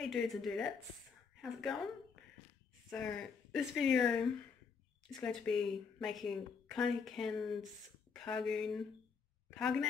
Hey dudes and dudettes, how's it going? So this video is going to be making Kaneki Ken's Kargoon, Kagune,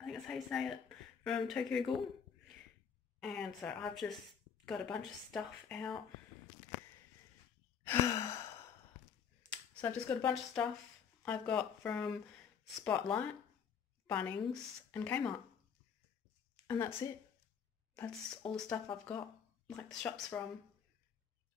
I think that's how you say it, from Tokyo Ghoul. And so I've just got a bunch of stuff out. so I've just got a bunch of stuff I've got from Spotlight, Bunnings and Kmart. And that's it that's all the stuff I've got, like the shops from,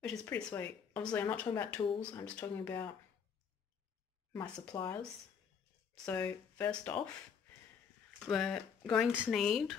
which is pretty sweet. Obviously, I'm not talking about tools, I'm just talking about my suppliers. So first off, we're going to need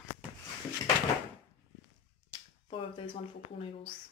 four of these wonderful pool noodles.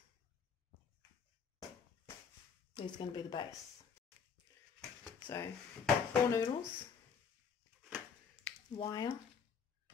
These are going to be the base. So four noodles, wire,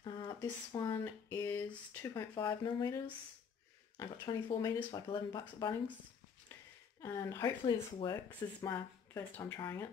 uh, this one is 2.5 millimeters. I got 24 meters for like 11 bucks at Bunnings. And hopefully this will work this is my first time trying it.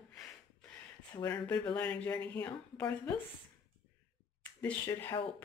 So we're on a bit of a learning journey here, both of us. This should help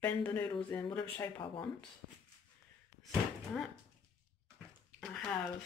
bend the noodles in whatever shape I want. So that. I have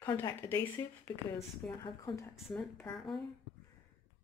contact adhesive because we don't have contact cement apparently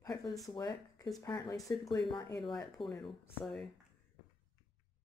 hopefully this will work because apparently super glue might eat away at the pool noodle so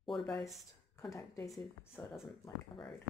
water-based contact adhesive so it doesn't like erode.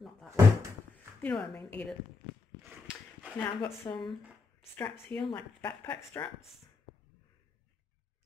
Not that way you know what I mean eat it. Now I've got some straps here like backpack straps.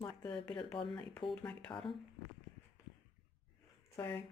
Like the bit at the bottom that you pull to make it tighter. So I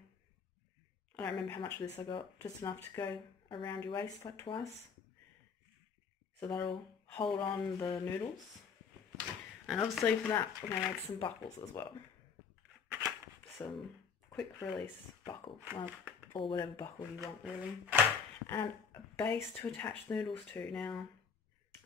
don't remember how much of this I got just enough to go around your waist like twice. So that'll hold on the noodles and obviously for that, to add some buckles as well. Some quick release buckle, or whatever buckle you want really. And a base to attach the noodles to. Now,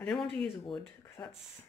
I didn't want to use wood because that's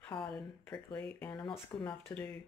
hard and prickly and I'm not skilled enough to do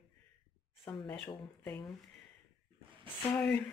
some metal thing. So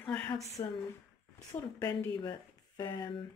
I have some sort of bendy but firm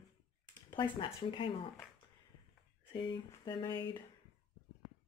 placemats from Kmart. See, they're made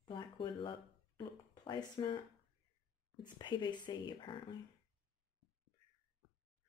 Blackwood look, look placemat. It's PVC apparently.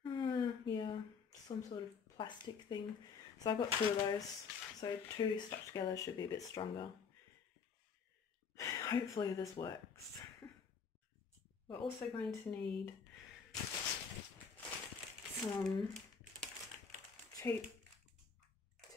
Uh, yeah, some sort of plastic thing. So I got two of those. So two stuck together should be a bit stronger. Hopefully this works. We're also going to need some cheap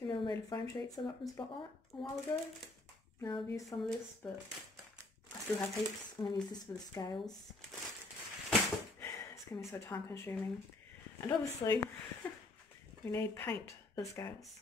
2mm foam sheets I got from Spotlight a while ago. Now I've used some of this, but I still have heaps. I'm going to use this for the scales. It's going to be so time consuming. And obviously, we need paint for the scales.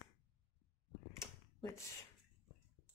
Which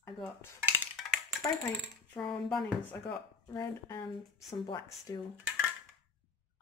I got spray paint from Bunnings. I got red and some black still.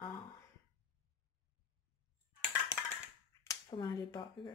Ah. From when I did Bakugo.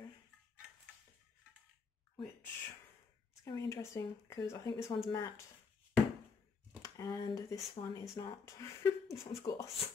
Which it's going to be interesting because I think this one's matte and this one is not. this one's gloss.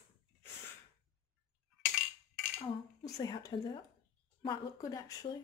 Oh, we'll see how it turns out. Might look good actually.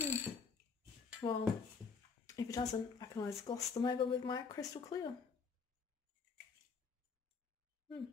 Hmm. Well, if it doesn't, I can always gloss them over with my crystal clear. Hmm.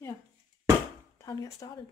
Yeah, time to get started.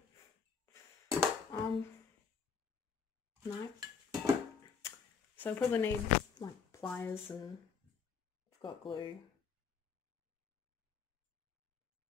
Um, no. So I'll probably need like pliers and I've got glue.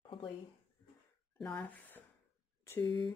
Probably knife to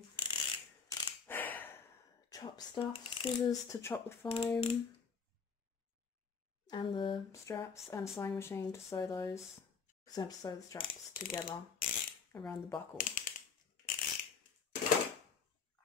chop stuff, scissors to chop the foam and the straps and a sewing machine to sew those because I have to sew the straps together around the buckle.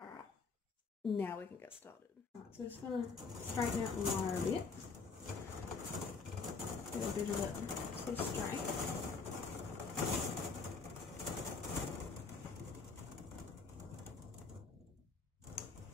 Alright, now we can get started. Right, so I'm just to straighten out the wire a bit. Get a bit of it of straight.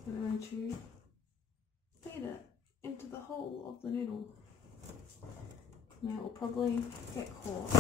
I'm going to feed it into the hole of the noodle. Now it will probably get caught.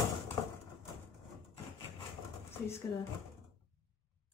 So you just gotta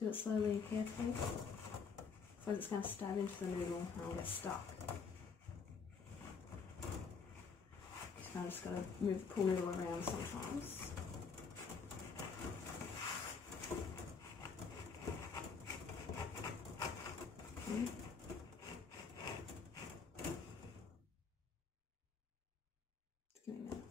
do it slowly and carefully. Otherwise it's going to stab into the noodle and I'll get stuck. So I just got to move the pool noodle around sometimes.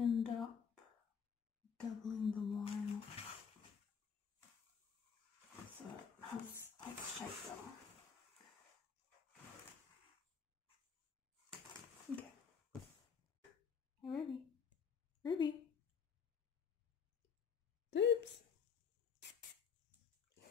End up doubling the wire so it has helps shape them. Okay. Hey, Ruby. Ruby. Oops.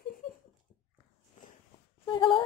Say. Hello.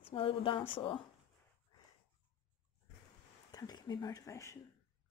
It's my little dinosaur. Time to give me motivation.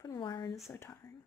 Putting wire in is so tiring.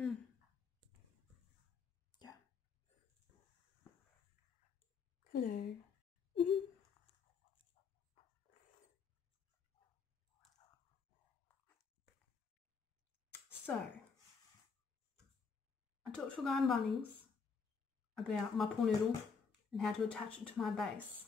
Mm. Yeah. Hello. so, I talked to a guy in Bunnings about my pool noodle and how to attach it to my base.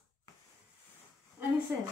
And he said,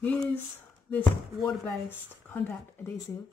use this water-based contact adhesive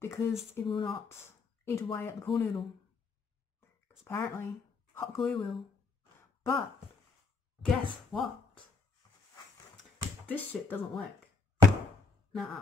because it will not eat away at the pool noodle. Because apparently hot glue will. But guess what? This shit doesn't work. Nuh-uh.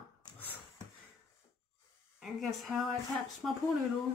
And guess how I attached my pool noodle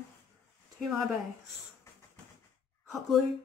to my base? Hot glue.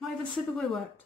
Not even super glue worked.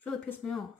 It's really pissed me off.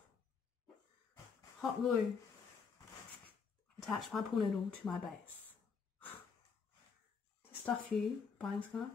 Hot glue. Attach my pool noodle to my base. to stuff you, buying scar.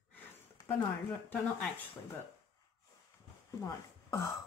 but no, don't, don't not actually, but like, ugh.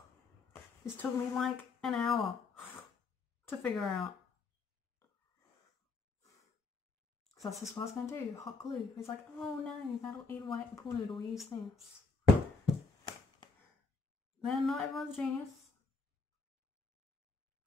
This took me like an hour to figure out. Because that's just what I was going to do, hot glue. He's like, oh no, that'll eat away at the pool noodle, use this. Then not everyone's genius.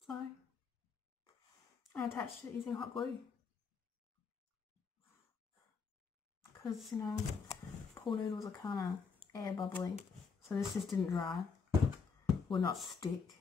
So, I attached it using hot glue. Because, you know, pool noodles are kind of air bubbly. So this just didn't dry. Would not stick.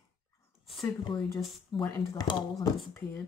Super glue just went into the holes and disappeared.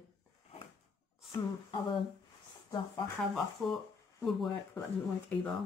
Some other stuff I have I thought would work, but that didn't work either.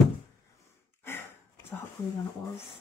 So hot glue gun it was.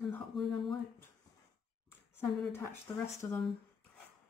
And the hot glue gun worked. So I'm going to attach the rest of them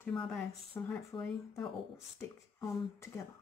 to my base and hopefully they'll all stick on together.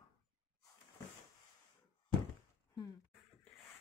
Hmm.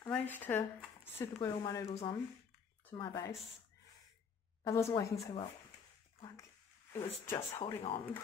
I managed to super glue all my noodles on to my base. That wasn't working so well. Like, it was just holding on.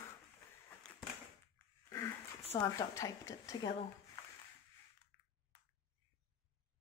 So I've duct taped it together.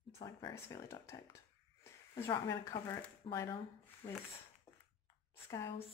It's like very severely duct taped. Right, I'm going to cover it later with scales.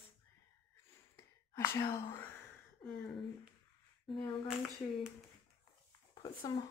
I shall. And now I'm going to put some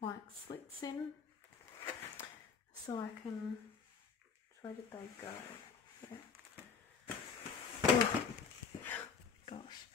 like slits in so I can. Where did they go? Yeah. Oh, gosh.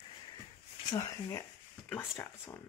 So I can get my straps on,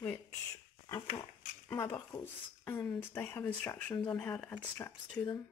which I've got my buckles and they have instructions on how to add straps to them.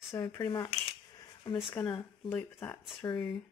So pretty much I'm just going to loop that through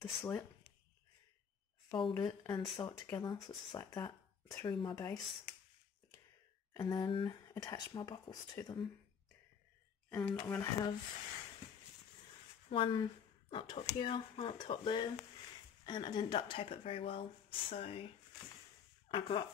the slit, fold it and sew it together so it's just like that through my base and then attach my buckles to them. And I'm going to have one up top here, one up top there and I didn't duct tape it very well so I've got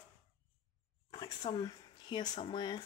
like some here somewhere.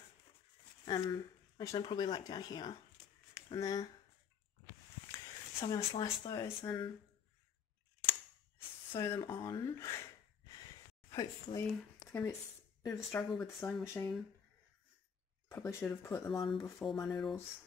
And actually probably like down here. And there. So I'm going to slice those and sew them on. Hopefully it's going to be a bit of a struggle with the sewing machine. Probably should have put them on before my noodles.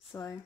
So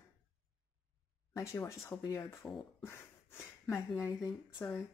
make sure you watch this whole video before making anything. So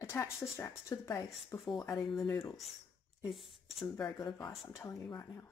attach the straps to the base before adding the noodles is some very good advice I'm telling you right now.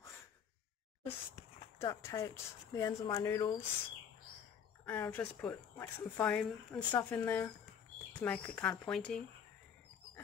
Just duct taped the ends of my noodles. And I've just put like some foam and stuff in there to make it kind of pointy.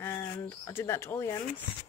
And I did that to all the ends.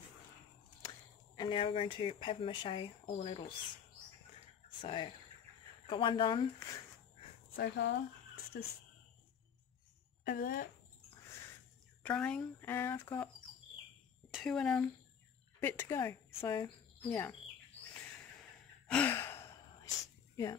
And now we're going to paper mache all the noodles. So got one done so far. It's just over there drying. And I've got two and a bit to go. So yeah. yeah.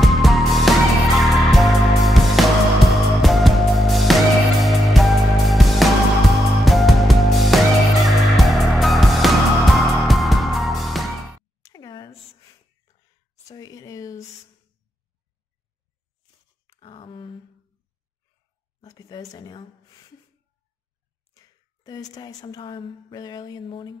Thursday now. Thursday sometime really early in the morning.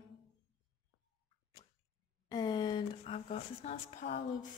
And I've got this nice pile of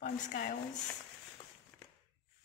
foam scales.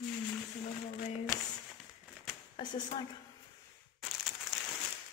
Mm, at all these. That's just like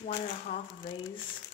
one and a half of these.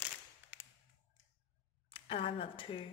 And I have another two.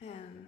And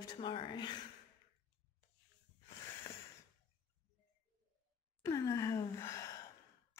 leave tomorrow. and I have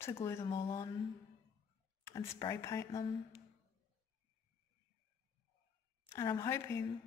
to glue them all on and spray paint them. And I'm hoping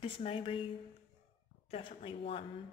this may be definitely one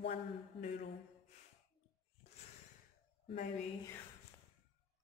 one noodle. Maybe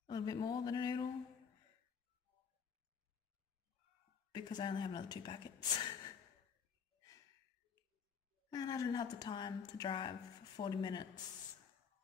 a little bit more than a noodle because I only have another two packets. and I didn't have the time to drive for 40 minutes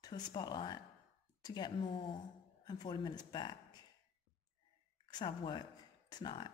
to a spotlight to get more than 40 minutes back because I have work tonight.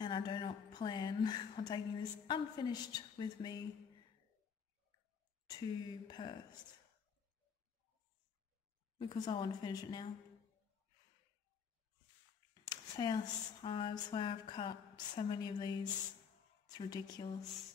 And I do not plan on taking this unfinished with me to Perth because I want to finish it now. Yes, I swear I've cut so many of these. It's ridiculous.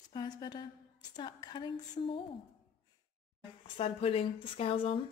Suppose better start cutting some more. Started putting the scales on.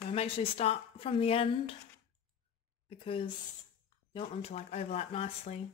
So make sure you start from the end because you want them to like overlap nicely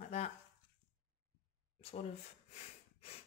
like that. Sort of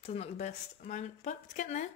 doesn't look the best at the moment, but it's getting there.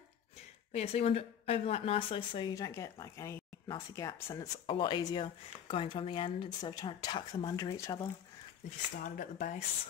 But yeah, so you want to overlap nicely so you don't get like any nasty gaps and it's a lot easier going from the end instead of trying to tuck them under each other if you started at the base.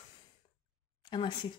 Unless you've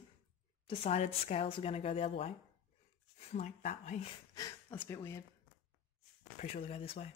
decided scales are going to go the other way. like that way. That's a bit weird. Pretty sure they go this way.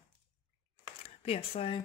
But yeah, so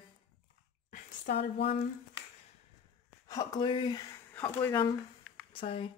started one hot glue, hot glue gun. So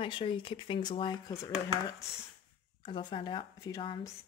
make sure you keep things away because it really hurts, as I found out a few times.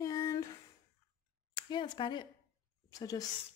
and yeah, that's about it. So just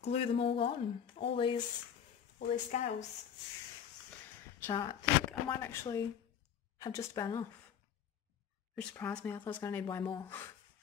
glue them all on, all these, all these scales. Which I think I might actually have just about enough. Which surprised me, I thought I was going to need way more.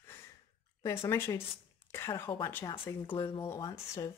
but yeah, so make sure you just cut a whole bunch out so you can glue them all at once instead of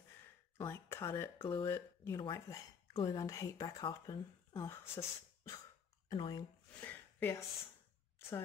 like cut it, glue it, you gotta wait for the gun to heat back up and oh, it's just ugh, annoying. But yes, so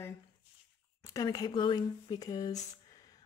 gonna keep gluing because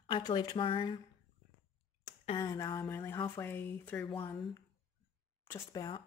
I have to leave tomorrow and I'm only halfway through one, just about.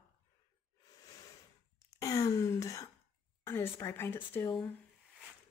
And I need to spray paint it still,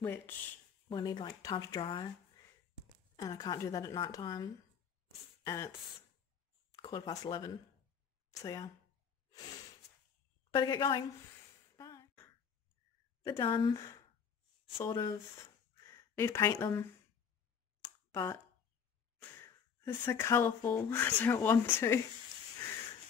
which will need like time to dry and I can't do that at night time and it's quarter past 11 so yeah better get going. Bye. They're done. Sort of. Need to paint them. But they're so colourful. I don't want to.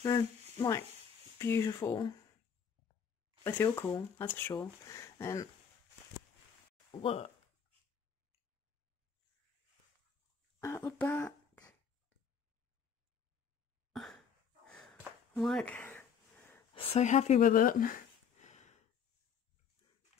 They're like beautiful. They feel cool that's for sure. And look at the back. Like so happy with it.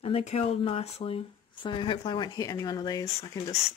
And they curled nicely. So hopefully I won't hit anyone with these. I can just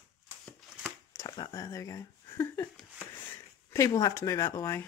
tuck that there. There we go. People have to move out the way.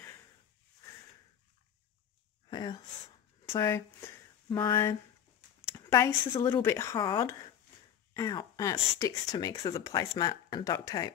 Yes. So my base is a little bit hard Ow, and it sticks to me because there's a placemat and duct tape.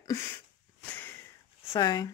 so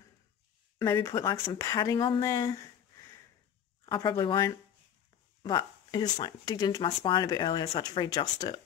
maybe put like some padding on there. I probably won't, but it just like digged into my spine a bit earlier so I had to readjust it.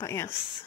But yes,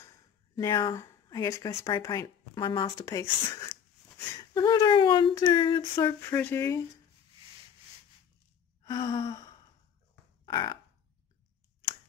now I get to go spray paint my masterpiece. I don't want to, it's so pretty. Oh. Alright,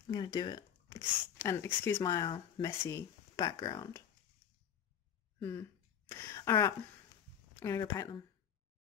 I'm gonna do it. Ex and excuse my uh, messy background. Hmm. Alright, I'm gonna go paint them.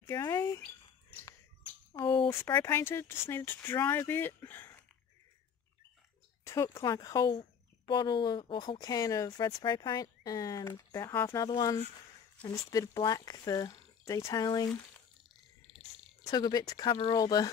Go. All spray painted, just needed to dry a bit. Took like a whole bottle of, or whole can of red spray paint and about half another one and just a bit of black for detailing. Took a bit to cover all the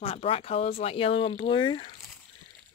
like bright colours like yellow and blue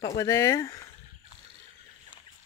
but we're there.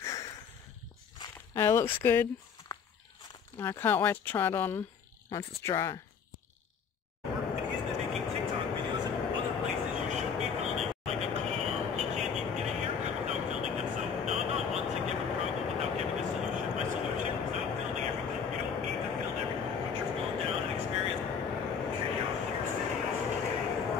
it looks good. I can't wait to try it on once it's dry.